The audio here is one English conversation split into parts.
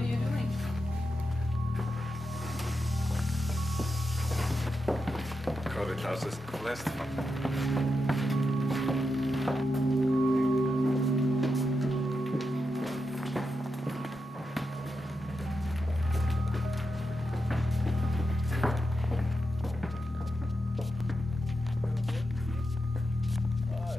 What are you doing?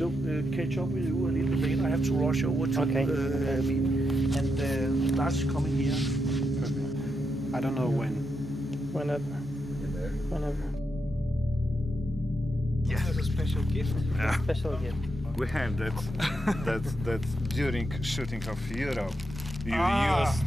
So uh, catch up with you a little later. I have to rush over to Okay, uh, okay. meeting. And uh, Lars is coming here. I don't know when. Whenever. Whenever. Yes, a special gift. Special gift. We have that that that during shooting of Europa, you Ah. used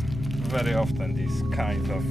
very often this kind of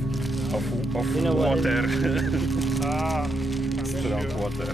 of, of You know water, Ah, strong water.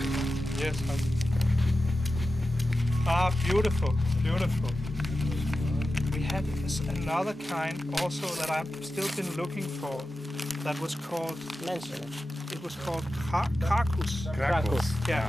Yes. Ah, beautiful, beautiful. We had s- another kind also that I've still been looking for. That was called. Mention it. It was called Kra- Krakus. Krakus. Yeah,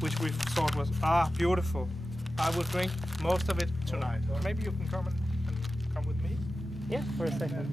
which we thought was ah beautiful. I will drink most of it tonight. Maybe you can come and, and come with me. Yeah, for a second.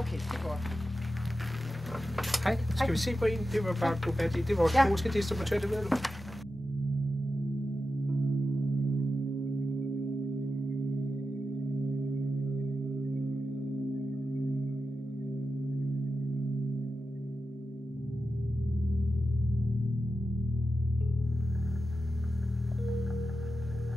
Okay, det er godt. Hej, skal vi se på en? Det var bare gå fat i. Det var vores Ja. distributør, det ved du.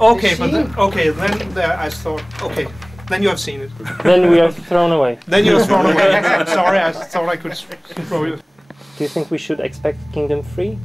Okay, but then, okay, then there I thought, okay, then you have seen it. Then we are thrown away. Then you have thrown away. Sorry, I thought I could throw you. Do you think we should expect Kingdom Free?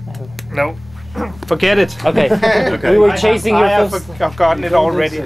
No, forget it. Okay. We were I chasing have, your I have first. forgotten it already.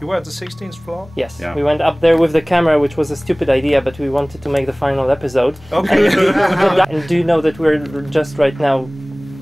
You were at the 16th floor. Yes, Yeah. we went up there with the camera, which was a stupid idea, but we wanted to make the final episode. Okay. and do you know that we're just right now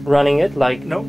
running it? Like no.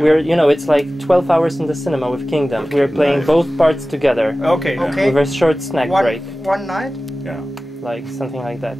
We're, you know, it's like 12 hours in the cinema with Kingdom. we're playing nice. both parts together Okay. Okay. with a short snack One, break, one night? Yeah. like something like that.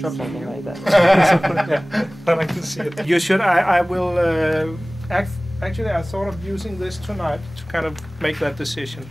Something like that. yeah, then I can see it. You should. I. I will. Uh, act, actually, I thought of using this tonight to kind of make that decision.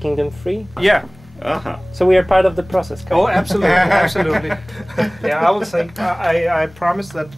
Kingdom Free? Yeah. Aha. So we are part of the process. Oh, absolutely, absolutely. yeah, I will think. I. I, I promise that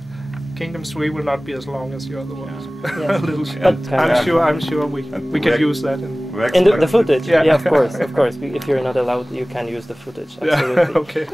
Kingdom Three will not be as long as the other ones. Yes. A little bit. But I'm sure. I'm sure we we can use that. In, in the, the footage, Yeah. yeah. of course, of course. If you're not allowed, you can use the footage. yeah. Absolutely. okay.